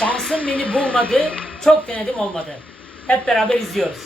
Şansım beni bulmadı, çok denedim olmadı. Hep beraber izliyoruz.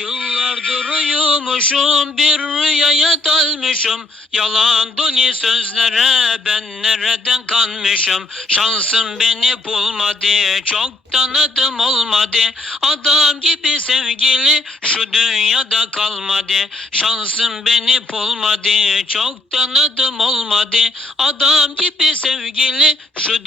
Yıllardır uyumuşum bir rüyaya dalmışım Yalan dolu sözlere ben nereden kanmışım? Şansım beni bulmadı çok tanıdım olmadı. Adam gibi sevgili şu dünyada kalmadı. Şansım beni bulmadı çok tanıdım olmadı. Adam gibi sevgili şu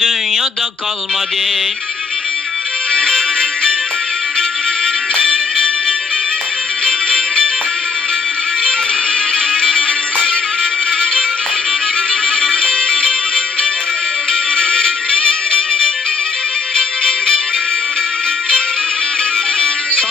dünyada kalmadı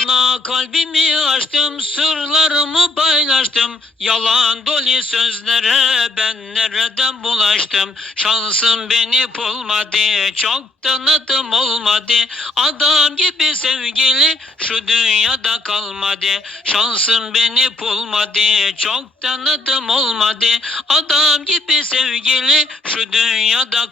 Sana kalbimi açtım, sırlarımı paylaştım. Yalan dolu sözlere ben nereden bulaştım? Şansım beni bulmadı, çok tanıdım olmadı. Adam gibi sevgili şu dünyada kalmadı. Şansım beni bulmadı, çok tanıdım olmadı. Adam gibi sevgili şu dünyada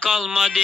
kalmadı.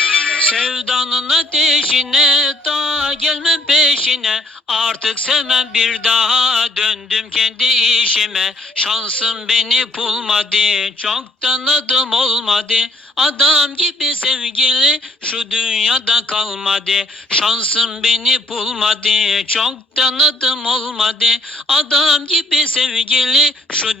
Sevdanın ateşine daha gelmem peşine. Artık sevmem bir daha döndüm kendi işime. Şansım beni bulmadı çok tanıdım olmadı. Adam gibi sevgili şu dünyada kalmadı. Şansım beni bulmadı çok tanıdım olmadı. Adam gibi sevgili şu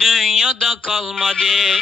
dünyada kalmadı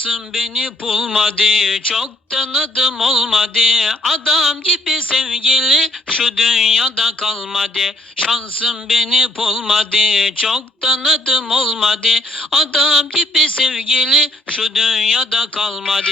Şansım beni bulmadı, çok tanıdım olmadı. Adam gibi sevgili şu dünyada kalmadı. Şansım beni bulmadı, çok tanıdım olmadı. Adam gibi sevgili şu dünyada kalmadı.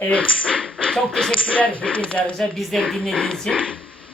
Evet. Çok teşekkürler hepinize arkadaşlar bizleri dinlediğiniz için.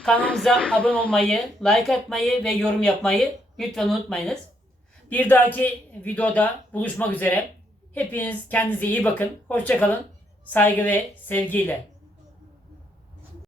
Kanalımıza abone olmayı, like atmayı ve yorum yapmayı lütfen unutmayınız. Bir dahaki videoda buluşmak üzere. Hepiniz kendinize iyi bakın. Hoşçakalın. Saygı ve sevgiyle.